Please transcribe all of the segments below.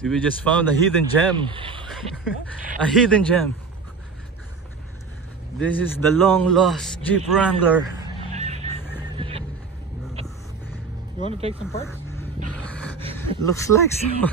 See, we just found a hidden gem. a hidden gem. This is the long lost Jeep Wrangler. You want to take some parts? Looks like some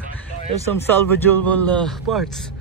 there's some salvageable uh, parts.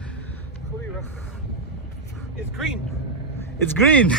It's green. It's green.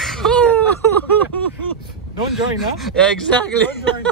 Don't join, huh? yeah, exactly. Don't join.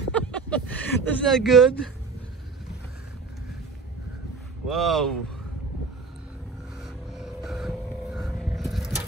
That's not good. Wow.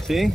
See?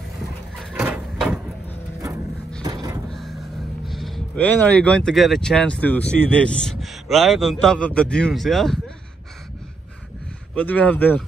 When are you going to get a chance to see this? Right on top of the dunes, yeah? What do we have there? Is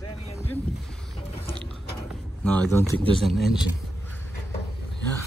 there any engine? No, I don't think there's an engine. Yeah.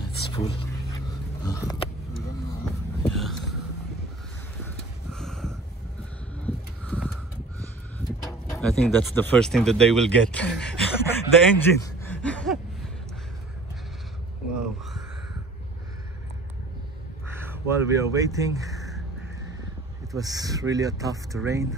That's full. Uh, I think that's the first thing that they will get. the engine. wow. While we are waiting, it was really a tough terrain.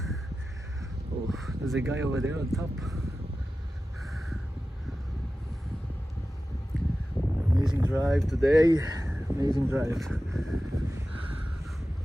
Oh, there's a guy over there on top. Amazing drive today. Amazing drive.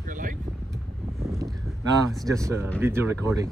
You're live? No, it's just a video recording.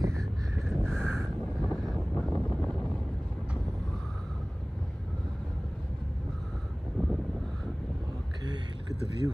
Okay, look at the view.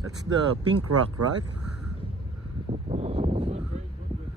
That's the pink rock, right? Not very good with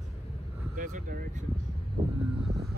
desert directions. Oh,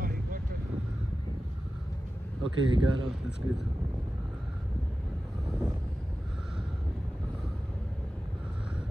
he got Okay, you got out. That's good.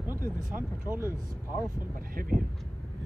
Notice the sun controller is powerful but heavier.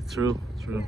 True, true.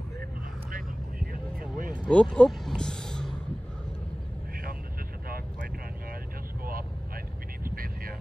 Oop, oop. Sham, this is Siddharth, White Wrangler. I'll just go up. I, we need space here.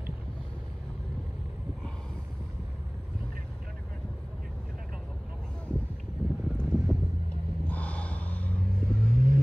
Okay, turn it back. You, you can come up.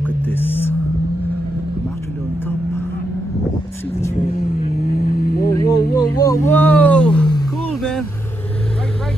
Look at this. I'm actually on top. Let's see if it's. Whoa, whoa, whoa, whoa, whoa! Cool, man. Right, right,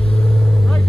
right.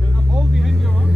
There's a hole behind your arm.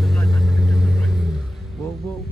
This right, that's the distance right. Whoa, whoa.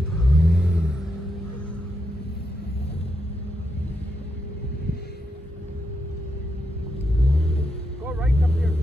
Go right up here.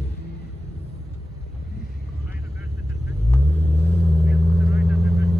Right, the best distance. Yes, the right and the best.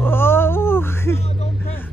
Oh! Oh, don't press.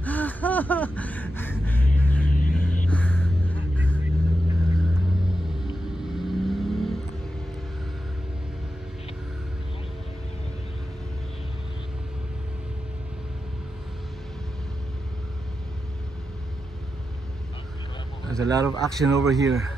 There's a lot of action over here.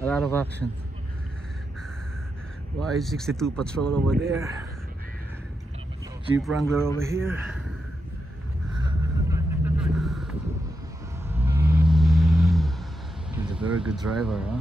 A lot of action. Y62 patrol over there. Jeep Wrangler over here. He's a very good driver, huh?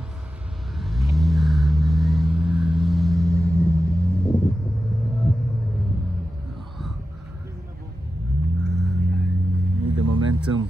Need the momentum.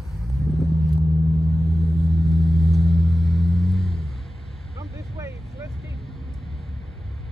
Come this way, it's less steep.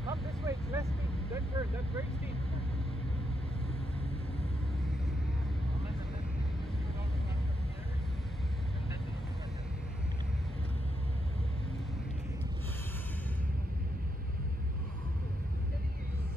Come this way, it's less steep. Turn, that's very steep.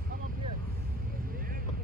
Come up here.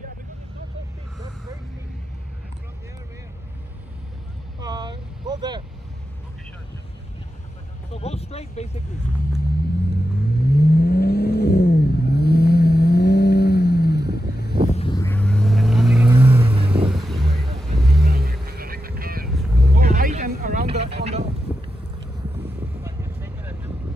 Yeah, because it's not so steep, that's very steep. And from there, where? Uh, go there. So go straight, basically.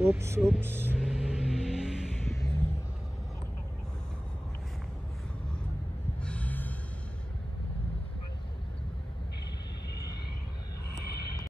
Oops, oops.